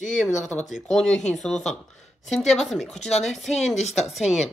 GM 中田祭り購入品その3。剪定バスミ。こちらね、1000円でした。1000円。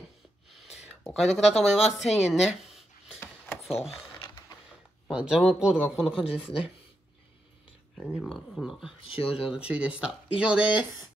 お買い得だと思います。1000円ね。そう。まあ、ジャムコードがこんな感じですね。はいね、まあ、こんな使用上の注意でした。以上です。